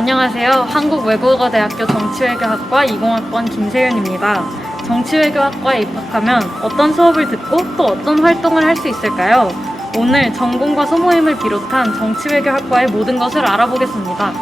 안녕하세요. 한국외국어대학교 정치외교학과 20학번 김세윤입니다. 정치외교학과에 입학하면 어떤 수업을 듣고 또 어떤 활동을 할 수 있을까요? 오늘 전공과 소모임을 비롯한 정치외교학과의 모든 것을 알아보겠습니다.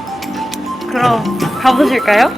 그럼 가보실까요?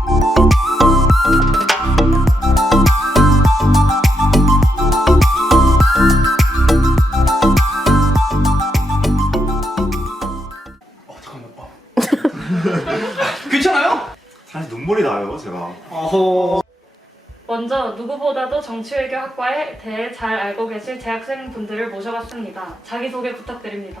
누구보다도 정치외교 학과에 대해 잘 알고 계실 재학생분들을 모셔봤습니다. 자기소개 부탁드립니다.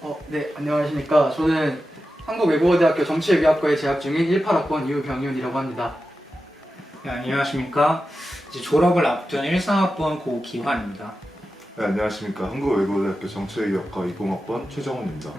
어, 네 안녕하십니까 저는 한국외국어대학교 정치외교학과에 재학 중인 18학번 유병윤이라고 합니다 네, 안녕하십니까. 이제 졸업을 앞둔 13학번 고기환입니다. 네, 안녕하십니까. 한국외국어대학교 정치외교학과 20학번 최정훈입니다.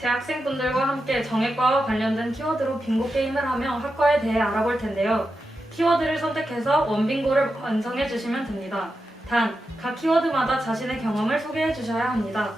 재학생분들과 함께 정액과와 관련된 키워드로 빙고 게임을 하며 학과에 대해 알아볼 텐데요. 키워드를 선택해서 원빙고를 완성해 주시면 됩니다. 단, 각 키워드마다 자신의 경험을 소개해 주셔야 합니다.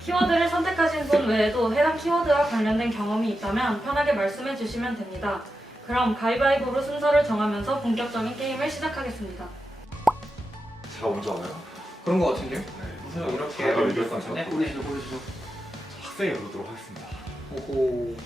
키워드를 선택하신 분 외에도 해당 키워드와 관련된 경험이 있다면 편하게 말씀해 주시면 됩니다. 그럼 가위바위보로 순서를 정하면서 본격적인 게임을 시작하겠습니다. 제가 먼저 알아요? 그런 거 같은데요? 네. 우선 이렇게 제가 해볼 이길 것것 같은데? 보내주죠 보내주죠 학생이 보도록 하겠습니다. 오호.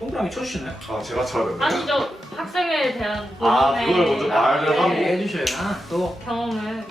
동그라미 쳐주시나요? 아, 제가 쳐야 되나요? 아니죠. 학생에 대한 아, 본인의 그걸 먼저 말을 네, 하고. 해주셔야 또. 경험을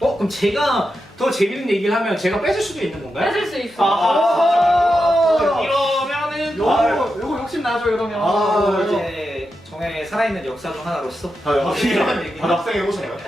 어, 그럼 제가 더 재밌는 얘기를 하면 제가 뺏을 수도 있는 건가요? 뺏을 수 있어요. 아, 아. 이러면은 요거 요거 욕심 나죠 이러면 아, 이제 정의 살아있는 역사 중 하나로서 다 이런 학생, 얘기. 다 학생 해보셨나요?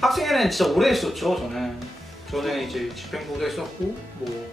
학생회는 진짜 오래 했었죠 저는 저는 이제 집행부도 했었고 뭐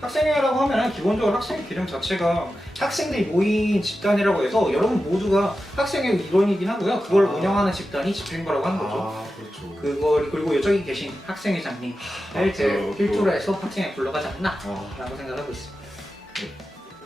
학생회라고 하면은 기본적으로 학생 기능 자체가 학생들이 모인 집단이라고 해서 여러분 모두가 학생회 일원이긴 하고요. 그걸 아. 운영하는 집단이 집행부라고 하는 거죠. 아, 그렇죠. 그걸 그리고 여기 계신 학생회장님 을제 맞아요. 필두로 해서 학생회 불러가지 않나? 아, 라고 생각하고 있습니다.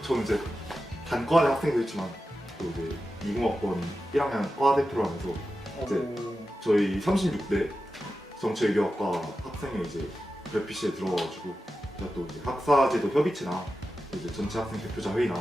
저는 이제 단과의 학생도 있지만 또 이제 20학번 1학년 과 대표를 하면서 이제 어, 저희 36대 정치외교학과 학생회 이제 별피시에 들어가가지고 제가 또 이제 학사제도 협의체나 이제 전체 학생 대표자 회의나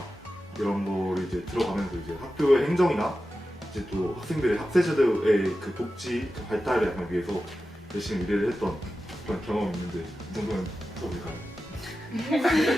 이런 거를 이제 들어가면서 이제 학교의 행정이나 이제 또 학생들의 학생제도의 그 복지 그 발달을 약간 위해서 열심히 일을 했던 그런 경험이 있는데 이 정도면 처음일까요?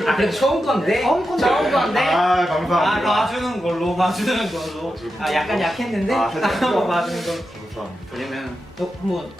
아 그래도 처음 건데 처음 건데. 처음 건데 아 아 감사합니다. 봐주는 걸로 봐주는 걸로 봐주는 아 약간 걸로. 약했는데 아, 살짝. 한번 봐주는 걸로 감사합니다. 왜냐면 또 한번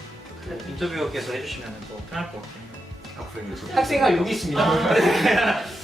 인터뷰어께서 해주시면 더 편할 것 같아요. 학생들 좀- 학생가 여기 있습니다.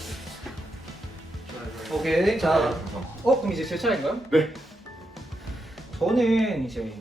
오케이 아, 자, 감사합니다. 어 그럼 이제 제 차례인가요? 네. 저는 이제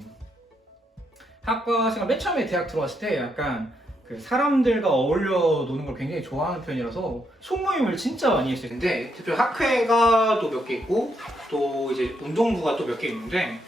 학과 생활 맨 처음에 대학 들어왔을 때 약간 그 사람들과 어울려 노는 걸 굉장히 좋아하는 편이라서 소모임을 진짜 많이 했어요. 근데 대표 학회가 또 몇 개 있고 또 이제 운동부가 또 몇 개 있는데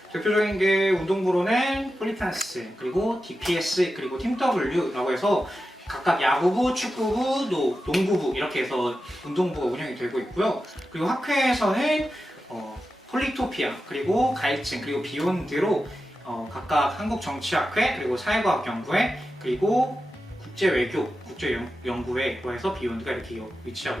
대표적인 게 운동부로는 폴리탄스 그리고 DPS 그리고 팀 W라고 해서 각각 야구부, 축구부, 또 농구부 이렇게 해서 운동부가 운영이 되고 있고요. 그리고 학회에서는 어, 폴리토피아 그리고 가일층 그리고 비욘드로 어, 각각 한국정치학회 그리고 사회과학연구회 그리고 국제외교 국제연구회로 해서 비욘드가 이렇게 위치하고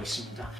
있습니다.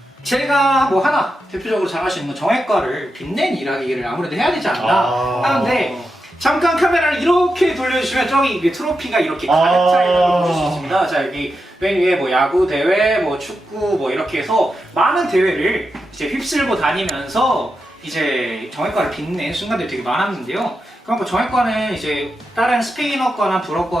제가 뭐 하나 대표적으로 잘할 수 있는 건 정외과를 빛낸 이야기를 아무래도 해야 되지 않나 아. 하는데 잠깐 카메라를 이렇게 돌려주시면 저기 이게 트로피가 이렇게 가득 차 있는 걸볼수 있습니다. 자 여기 맨 위에 뭐 야구 대회, 뭐 축구 뭐 이렇게 해서 많은 대회를 이제 휩쓸고 다니면서 이제 정외과를 빛낸 순간들이 되게 많았는데요. 그러니까 정외과는 이제 다른 스페인어과나 불어과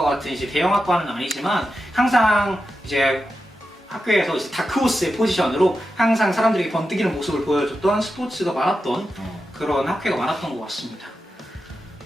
같은 이제 대형학과는 아니지만 항상 이제 학교에서 이제 다크호스의 포지션으로 항상 사람들에게 번뜩이는 모습을 보여줬던 스포츠가 많았던 어. 그런 학회가 많았던 것 같습니다.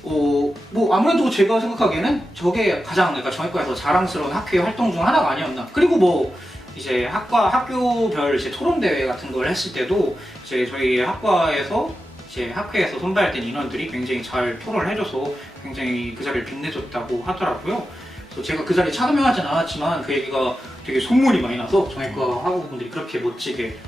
어, 뭐 아무래도 제가 생각하기에는 저게 가장 그러니까 정외과에서 자랑스러운 학회 활동 중 하나가 아니었나. 그리고 뭐 이제 학과 학교별 이제 토론 대회 같은 걸 했을 때도 이제 저희 학과에서 이제 학회에서 선발된 인원들이 굉장히 잘 토론을 해줘서 굉장히 그 자리를 빛내줬다고 하더라고요. 그래서 제가 그 자리에 참여하진 않았지만 그 얘기가 되게 소문이 많이 나서 정외과 학우분들이 그렇게 멋지게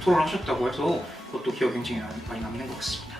토론하셨다고 해서 그것도 기억 굉장히 남- 많이 남는 것 같습니다.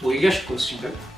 뭐 얘기하실 거 있으신가요?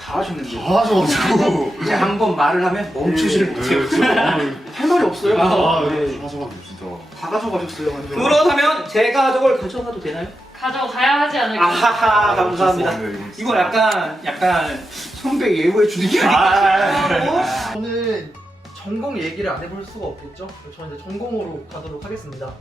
다 하셨는데 다 하셔가지고 이제 한 번 말을 하면 멈추지를 네, 못해요. 진짜 할 말이 없어요. 아, 네. 다 하셔가지고 진짜 다 가져가셨어요. 완전. 그렇다면 제가 저걸 가져가도 되나요? 가져가야 하지 않을까. 아하하 감사합니다. 이건 진짜. 이건 약간 약간 선배 예우해 주는 게 아니고 아, 저는 전공 얘기를 안 해볼 수가 없겠죠. 저는 이제 전공으로 가도록 하겠습니다.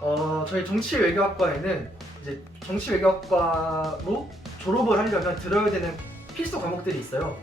어, 저희 정치 외교학과에는 이제 정치 외교학과로 졸업을 하려면 들어야 되는 필수 과목들이 있어요.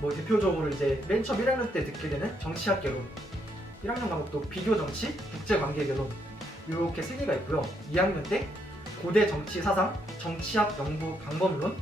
뭐 대표적으로 이제 맨 처음 1학년 때 듣게 되는 정치학 개론, 1학년 과목도 비교 정치, 국제 관계 개론 이렇게 세 개가 있고요. 2학년 때 고대 정치 사상, 정치학 연구 방법론,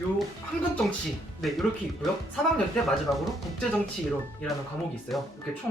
요 한국 정치 네 이렇게 있고요. 3학년 때 마지막으로 국제 정치 이론이라는 과목이 있어요. 이렇게 총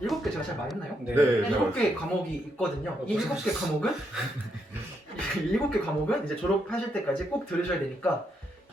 7개 제가 잘 말했나요? 네. 네, 일곱 개 과목이 있거든요. 이 일곱 개 과목은 일곱 개 과목은 이제 졸업하실 때까지 꼭 들으셔야 되니까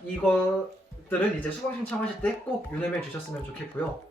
이것들은 이제 수강 신청하실 때 꼭 유념해 주셨으면 좋겠고요.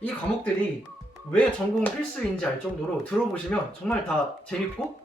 이 과목들이 왜 전공 필수인지 알 정도로 들어보시면 정말 다 재밌고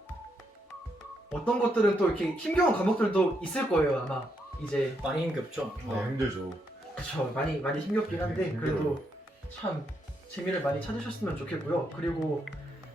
어떤 것들은 또 이렇게 힘겨운 과목들도 있을 거예요 아마 이제 많이 힘겹죠. 아, 힘들죠 그쵸 많이 많이 힘겹긴 한데 그래도 참 재미를 많이 찾으셨으면 좋겠고요. 그리고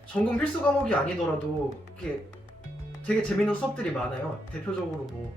전공 필수 과목이 아니더라도 이렇게 되게 재밌는 수업들이 많아요. 대표적으로 뭐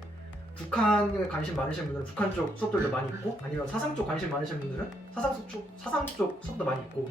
북한에 관심 많으신 분들은 북한 쪽 수업들도 많이 있고 아니면 사상 쪽 관심 많으신 분들은 사상 쪽 사상 쪽 수업도 많이 있고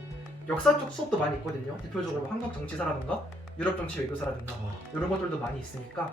역사 쪽 수업도 많이 있거든요. 대표적으로 한국 정치사라든가 유럽 정치 외교사라든가 이런 것들도 많이 있으니까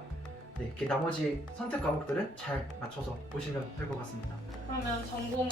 네, 이렇게 나머지 선택 과목들은 잘 맞춰서 보시면 될 것 같습니다. 그러면 전공은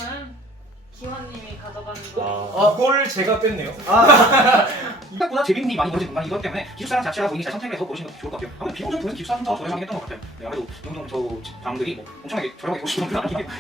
기환님이 가져가는 거. 아, 그걸 제가 뺐네요. 아, 생각보다 재밌니 많이 벌어지는 이것 때문에 기숙사랑 자취랑 본인이 잘 선택해서 보시는 것도 좋을 것 같아요. 아무래도 비용은 보면 기숙사 좀더 저렴하게 했던 것 같아요. 네, 아무래도 이 정도 저 방들이 뭐 엄청나게 저렴하게 보시는 건 아니기 때문에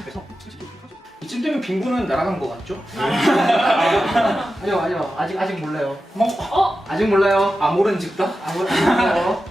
이쯤 되면 빙구는 날아간 것 같죠? 아니요 아니요 아직 아직 몰라요. 어? 아직 몰라요. 아 모르는 즉다? 아무 아직 몰라요.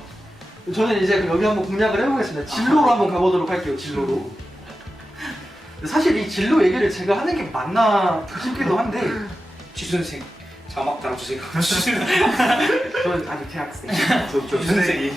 저는 이제 여기 한번 공략을 해보겠습니다. 진로로 한번 가보도록 할게요. 진로로. 사실 이 진로 얘기를 제가 하는 게 맞나 싶기도 한데 지순생 자막 달아주세요. 저는 아직 대학생. 저저 지순생이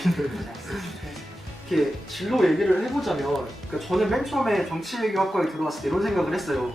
이렇게 진로 얘기를 해보자면 그러니까 저는 맨 처음에 정치외교학과에 들어왔을 때 이런 생각을 했어요.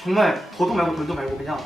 정말 더도 말고 덜도 말고 그냥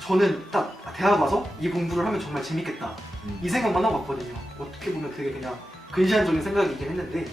저는 딱 대학 와서 이 공부를 하면 정말 재밌겠다 음. 이 생각만 하고 왔거든요. 어떻게 보면 되게 그냥 근시안적인 생각이긴 했는데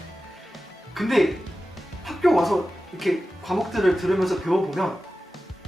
근데 학교 와서 이렇게 과목들을 들으면서 배워보면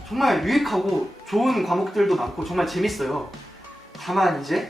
정말 유익하고 좋은 과목들도 많고 정말 재밌어요. 다만 이제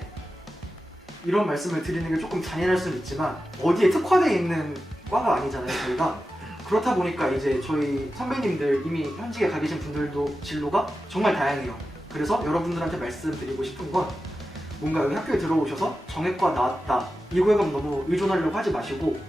이런 말씀을 드리는 게 조금 잔인할 수는 있지만 어디에 특화되어 있는 과가 아니잖아요 저희가. 그렇다 보니까 이제 저희 선배님들 이미 현직에 가 계신 분들도 진로가 정말 다양해요. 그래서 여러분들한테 말씀드리고 싶은 건 뭔가 여기 학교에 들어오셔서 정액과 나왔다. 이거에 너무 의존하려고 하지 마시고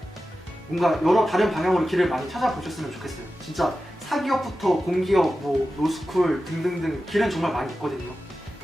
뭔가 여러 다른 방향으로 길을 많이 찾아보셨으면 좋겠어요 진짜 사기업부터 공기업, 뭐 로스쿨 등등등 길은 정말 많이 있거든요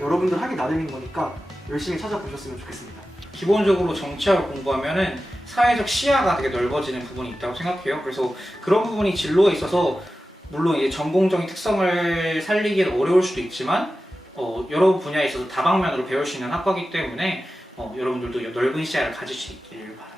여러분들 하기 나름인 거니까 열심히 찾아보셨으면 좋겠습니다 기본적으로 정치학을 공부하면은 사회적 시야가 되게 넓어지는 부분이 있다고 생각해요. 그래서 그런 부분이 진로에 있어서 물론 이제 전공적인 특성을 살리기는 어려울 수도 있지만 어, 여러 분야에 있어서 다방면으로 배울 수 있는 학과이기 때문에 어, 여러분들도 넓은 시야를 가질 수 있기를 바라겠습니다.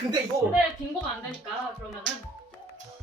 근데 이거 근데 빙고가 안 되니까 그러면은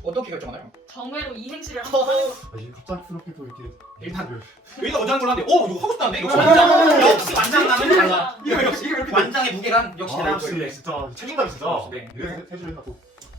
어떻게 결정하나요? 정회로 이행시를 한번 하는 거. 이게 갑작스럽게 또 이렇게 일단 여기가 원장 골랐는데 오 이거 하고 싶다는데? 역시 완장 역시 완장 나는 달라 이거 역시 이거 이렇게 완장의 무게감 역시 아, 역시 거예요. 진짜 책임감 진짜 네. 이래 해주니까 또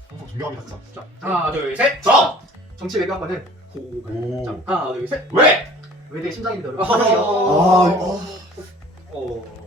항상 존경합니다 진짜. 하나 둘셋 자! 정치 외교학과는 오. 자, 하나 둘셋. 왜? 외대 심장입니다 아, 여러분 어,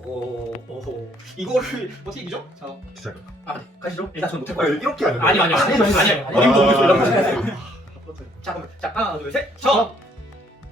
어, 어, 어, 이거를 어떻게 이기죠? 자, 진짜 아, 네, 가시죠. 일단 저는 못할 아, 거예요. 이렇게 하는 아니, 아니, 아니, 아니, 아니, 아니, 어림도 없는 소리 아, 나고 자, 그럼, 자, 하나, 둘, 셋, 저.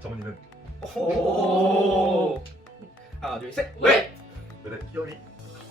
정원이는 오. 하나, 둘, 셋, 왜? 왜?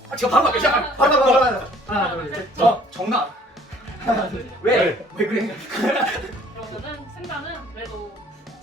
아, 지금 바로 갈게요. 시작. 바로 바로 바로. 하나 둘셋 저, 정답. 왜? 왜 그래? 그러면은 승자는 그래도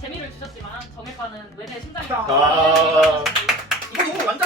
재미를 주셨지만 정회과는 외대 심장이 아.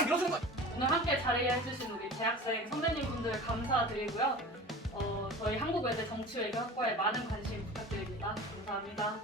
완전 밀어주는 거야. 오늘 함께 자리해 해주신 우리 대학생 선배님분들 감사드리고요. 어, 저희 한국외대 정치외교학과에 많은 관심 부탁드립니다. 감사합니다.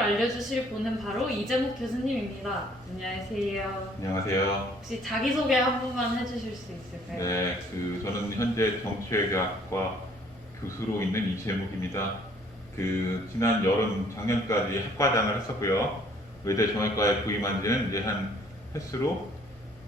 알려주실 분은 바로 이재목 교수님입니다. 안녕하세요. 안녕하세요. 혹시 자기소개 한 번만 해주실 수 있을까요? 네, 그 저는 현재 정치외교학과 교수로 있는 이재묵입니다. 그 지난 여름 작년까지 학과장을 했었고요. 외대 정외과에 부임한 지는 이제 한 횟수로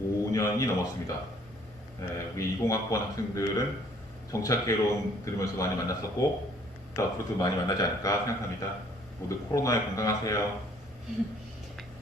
5년이 넘었습니다. 네, 우리 20학번 학생들은 정치학개론 들으면서 많이 만났었고 또 앞으로도 많이 만나지 않을까 생각합니다. 모두 코로나에 건강하세요.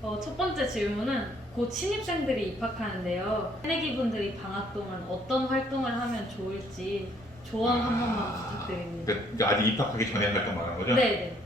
어, 첫 번째 질문은 곧 신입생들이 입학하는데요. 새내기 분들이 방학 동안 어떤 활동을 하면 좋을지 조언 한 번만 부탁드립니다. 그러니까 아직 입학하기 전에 활동 말하는 거죠? 네네.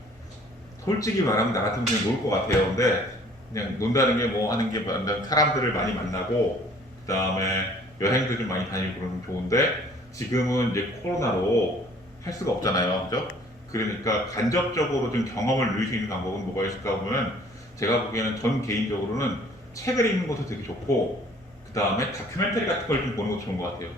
솔직히 말하면 나 같으면 그냥 놀 것 같아요. 근데 그냥 논다는 게 뭐 하는 게 완전 사람들을 많이 만나고 그 다음에 여행도 좀 많이 다니고 그러면 좋은데 지금은 이제 코로나로 할 수가 없잖아요. 그죠? 그러니까 간접적으로 좀 경험을 누릴 수 있는 방법은 뭐가 있을까 보면 제가 보기에는 전 개인적으로는 책을 읽는 것도 되게 좋고 그 다음에 다큐멘터리 같은 걸 좀 보는 것도 좋은 것 같아요.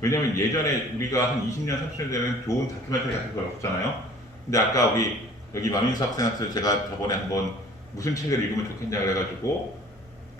왜냐면 예전에 우리가 한 20년, 30년 전에는 좋은 다큐멘터리 같은 걸 없잖아요. 근데 아까 우리 여기 마민수 학생한테 제가 저번에 한번 무슨 책을 읽으면 좋겠냐 그래가지고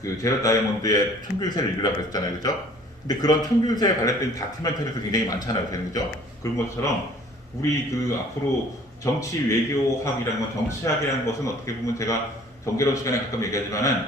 그 제럿 다이아몬드의 총균세를 읽으라고 했잖아요, 그죠? 근데 그런 총균세에 관련된 다큐멘터리도 굉장히 많잖아요, 되는 거죠? 그런 것처럼 우리 그 앞으로 정치 외교학이라는 건 정치학이라는 것은 어떻게 보면 제가 정개론 시간에 가끔 얘기하지만은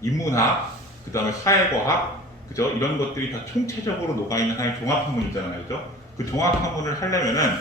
인문학, 그 다음에 사회과학, 그죠? 이런 것들이 다 총체적으로 녹아있는 하나의 종합학문이잖아요, 그죠? 그 종합학문을 하려면은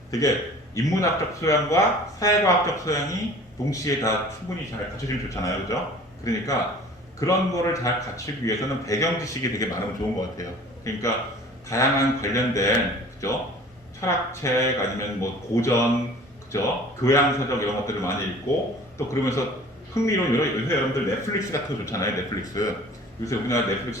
되게 인문학적 소양과 사회과학적 소양이 동시에 다 충분히 잘 갖춰지면 좋잖아요, 그죠? 그러니까 그런 거를 잘 갖추기 위해서는 배경 지식이 되게 많으면 좋은 것 같아요. 그러니까 다양한 관련된 그죠? 철학책 아니면 뭐 고전 그죠? 교양 서적 이런 것들을 많이 읽고 또 그러면서 흥미로운 여러 요새 여러분들 넷플릭스 같은 거 좋잖아요, 넷플릭스. 요새 우리나라 넷플릭스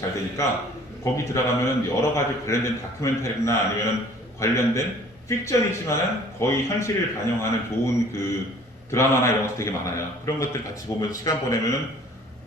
잘 되니까 거기 들어가면 여러 가지 관련된 다큐멘터리나 아니면 관련된 픽션이지만은 거의 현실을 반영하는 좋은 그 드라마나 이런 것도 되게 많아요. 그런 것들 같이 보면서 시간 보내면은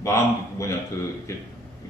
마음 뭐냐 그 이렇게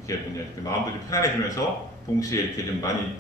이렇게 뭐냐 그 마음도 좀 편안해지면서 동시에 이렇게 좀 많이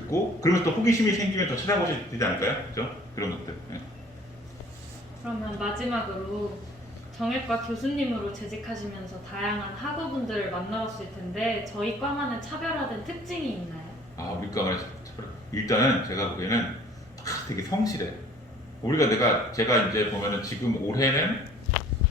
듣고 그러면서 또 호기심이 생기면 더 찾아보시지 되지 않을까요? 그죠? 그런 것들. 예. 그러면 마지막으로 정외과 교수님으로 재직하시면서 다양한 학우분들을 만나봤을 텐데 저희 과만의 차별화된 특징이 있나요? 아 우리 과만 일단은 제가 보기에는 아, 되게 성실해. 우리가 내가 제가 이제 보면은 지금 올해는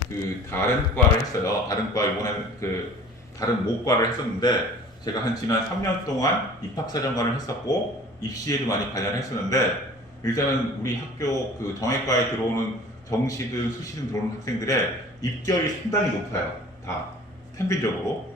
그 다른 과를 했어요. 다른 과 이번에는 그 다른 모과를 했었는데 제가 한 지난 3년 동안 입학사정관을 했었고 입시에도 많이 관여를 했었는데 일단은 우리 학교 그 정외과에 들어오는 정시든 수시든 들어오는 학생들의 입결이 상당히 높아요. 다 평균적으로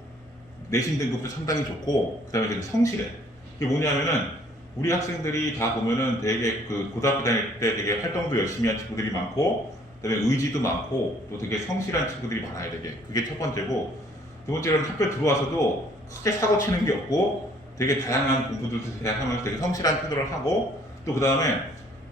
내신 등급도 상당히 좋고 그다음에 성실해. 이게 뭐냐면은 우리 학생들이 다 보면은 되게 그 고등학교 다닐 때 되게 활동도 열심히 한 친구들이 많고 그다음에 의지도 많고 또 되게 성실한 친구들이 많아요 되게 그게 첫 번째고 두 번째로는 학교 들어와서도 크게 사고 치는 게 없고 되게 다양한 공부들도 대하면서 되게 성실한 태도를 하고 또 그 다음에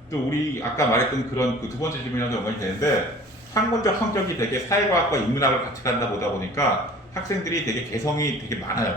또 우리 아까 말했던 그런 그 두 번째 질문이랑 연관이 되는데 학문적 성격이 되게 사회과학과 인문학을 같이 간다 보다 보니까 학생들이 되게 개성이 되게 많아요.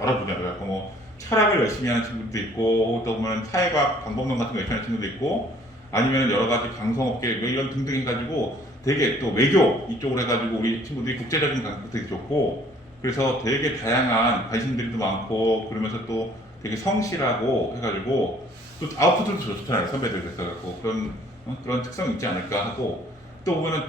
여러 분야로 뭐 철학을 열심히 하는 친구도 있고 또 보면 사회과학 방법론 같은 거 열심히 하는 친구도 있고 아니면 여러 가지 방송업계 뭐 이런 등등 해가지고 되게 또 외교 이쪽으로 해가지고 우리 친구들이 국제적인 감각도 되게 좋고 그래서 되게 다양한 관심들도 많고 그러면서 또 되게 성실하고 해가지고 또 아웃풋도 좋잖아요 선배들 그래서 갖고 그런 어? 그런 특성이 있지 않을까 하고 또 보면은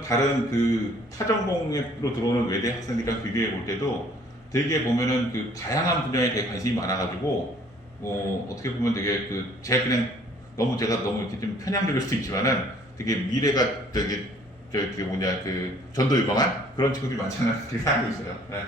다른 그 타전공으로 들어오는 외대 학생들이랑 비교해 볼 때도 되게 보면은 그 다양한 분야에 되게 관심이 많아가지고 뭐 어떻게 보면 되게 그 제가 그냥 너무 제가 너무 이렇게 좀 편향적일 수도 있지만은 되게 미래가 되게 저기 뭐냐 그 전도 유망한 그런 친구들이 않나 그렇게 생각하고 있어요. 네.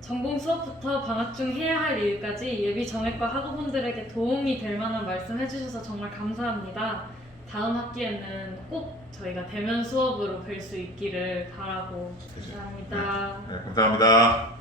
전공 수업부터 방학 중 해야 할 일까지 예비 정외과 학우분들에게 도움이 될 만한 말씀 해주셔서 정말 감사합니다. 다음 학기에는 꼭 저희가 대면 수업으로 뵐 수 있기를 바라고 감사합니다. 네, 감사합니다.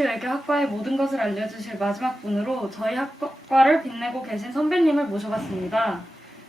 정치 외교 학과의 모든 것을 알려주실 마지막 분으로 저희 학과를 빛내고 계신 선배님을 모셔봤습니다.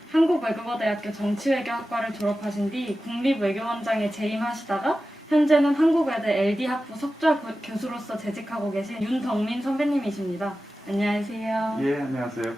한국외국어대학교 정치외교학과를 졸업하신 뒤 국립외교원장에 재임하시다가 현재는 한국외대 LD 학부 석좌 교- 교수로서 재직하고 계신 윤덕민 선배님이십니다. 안녕하세요. 예, 안녕하세요.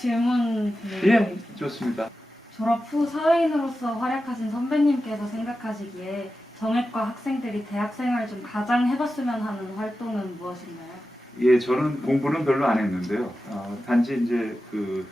질문 예. 좋습니다. 졸업 후 사회인으로서 활약하신 선배님께서 생각하시기에 정액과 학생들이 대학 생활 중 가장 해봤으면 하는 활동은 무엇인가요? 예, 저는 공부는 별로 안 했는데요. 어, 단지 이제 그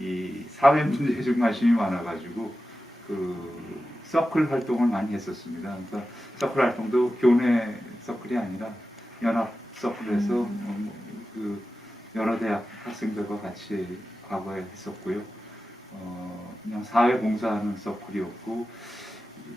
이 사회 문제에 좀 관심이 많아가지고 그 서클 활동을 많이 했었습니다. 그러니까 서클 활동도 교내 서클이 아니라 연합 서클에서 음. 어, 뭐그 여러 대학 학생들과 같이 과거에 했었고요. 어, 그냥 사회 봉사하는 서클이었고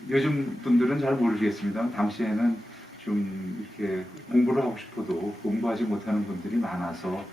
요즘 분들은 잘 모르겠습니다. 당시에는 좀 이렇게 공부를 하고 싶어도 공부하지 못하는 분들이 많아서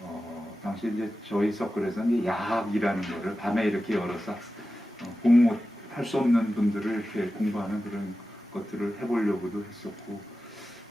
어, 당시 이제 저희 서클에서 이제 야학이라는 거를 밤에 이렇게 열어서 어, 공부 할 수 없는 분들을 이렇게 공부하는 그런 것들을 해보려고도 했었고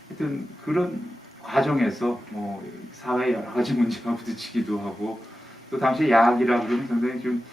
하여튼 그런 과정에서 뭐 사회 여러 가지 문제가 부딪히기도 하고 또 당시 야학이라 그러면 상당히 좀,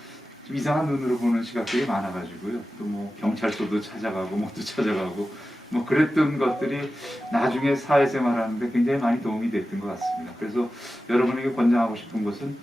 좀 이상한 눈으로 보는 시각들이 많아가지고요. 또 뭐 경찰서도 찾아가고 뭐도 찾아가고 뭐 그랬던 것들이 나중에 사회생활하는데 굉장히 많이 도움이 됐던 것 같습니다. 그래서 여러분에게 권장하고 싶은 것은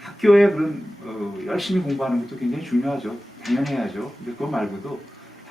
학교에 그런 어, 열심히 공부하는 것도 굉장히 중요하죠. 당연히 해야죠. 근데 그거 말고도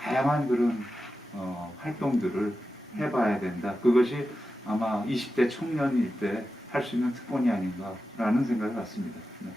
다양한 그런 어, 활동들을 해봐야 된다. 그것이 아마 20대 청년일 때 할 수 있는 특권이 아닌가라는 생각을 갖습니다. 네.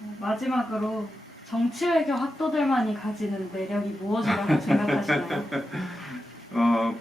어, 마지막으로 정치외교 학도들만이 가지는 매력이 무엇이라고 생각하시나요? 어,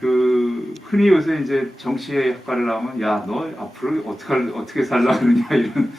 그 흔히 요새 이제 정치의 학과를 나오면 야 너 앞으로 어떻게 할- 어떻게 살라느냐 이런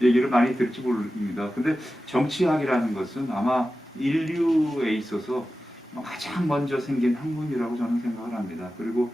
얘기를 많이 들을지 모릅니다. 근데 정치학이라는 것은 아마 인류에 있어서 뭐 가장 먼저 생긴 학문이라고 저는 생각을 합니다. 그리고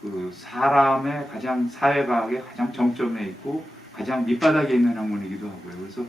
그 사람의 가장 사회과학의 가장 정점에 있고 가장 밑바닥에 있는 학문이기도 하고요. 그래서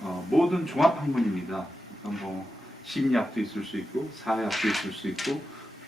어, 모든 종합 학문입니다. 그러니까 뭐 심리학도 있을 수 있고 사회학도 있을 수 있고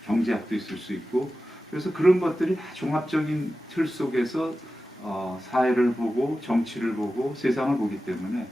경제학도 있을 수 있고 그래서 그런 것들이 다 종합적인 틀 속에서 어, 사회를 보고 정치를 보고 세상을 보기 때문에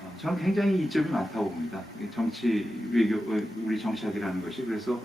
어, 저는 굉장히 이점이 많다고 봅니다. 정치 외교 어, 우리 정치학이라는 것이 그래서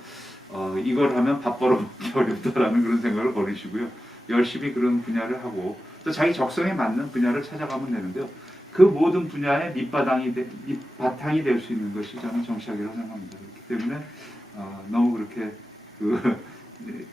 어, 이걸 하면 밥 벌어먹기 어렵다라는 그런 생각을 버리시고요. 열심히 그런 분야를 하고 또 자기 적성에 맞는 분야를 찾아가면 되는데요. 그 모든 분야의 밑바탕이 되, 밑바탕이 될 수 있는 것이 저는 정치학이라고 생각합니다. 그렇기 때문에 어, 너무 그렇게 그 네,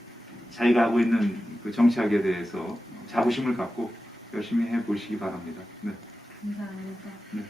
자기가 하고 있는 그 정치학에 대해서 자부심을 갖고 열심히 해 보시기 바랍니다. 네. 감사합니다. 네.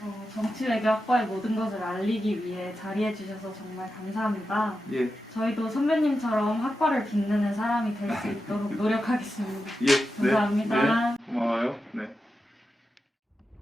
어, 정치외교학과의 모든 것을 알리기 위해 자리해 주셔서 정말 감사합니다. 예, 저희도 선배님처럼 학과를 빛내는 사람이 될 수 있도록 노력하겠습니다. 예, 감사합니다. 네, 고마워요. 네.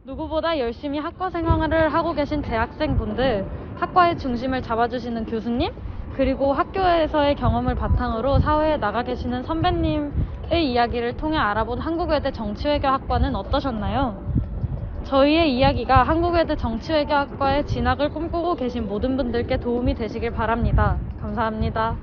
누구보다 열심히 학과 생활을 하고 계신 재학생분들, 학과의 중심을 잡아주시는 교수님, 그리고 학교에서의 경험을 바탕으로 사회에 나가 계시는 선배님의 이야기를 통해 알아본 한국외대 정치외교학과는 어떠셨나요? 저희의 이야기가 한국외대 정치외교학과에 진학을 꿈꾸고 계신 모든 분들께 도움이 되시길 바랍니다. 감사합니다.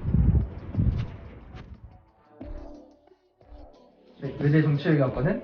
네, 외대 정치외교학과는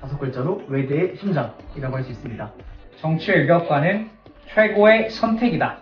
다섯 글자로 외대의 심장이라고 할 수 있습니다. 정치외교학과는 최고의 선택이다.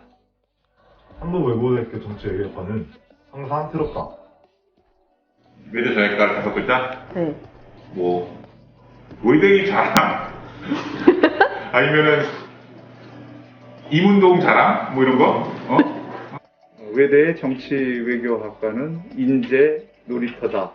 한국외고대학교 정치외교과는 항상 새롭다. 외대 정액과 다섯 글자? 네. 뭐 의대의 자랑 아니면은 이문동 자랑 뭐 이런 거? 어? 외대의 정치 외교학과는 인재 놀이터다.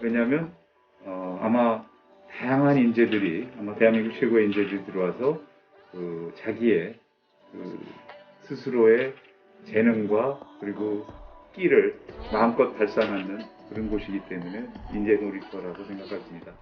왜냐하면 어, 아마 다양한 인재들이 아마 대한민국 최고의 인재들이 들어와서 그 자기의 그 스스로의 재능과 그리고 끼를 마음껏 발산하는 그런 곳이기 때문에 인재 놀이터라고 생각합니다.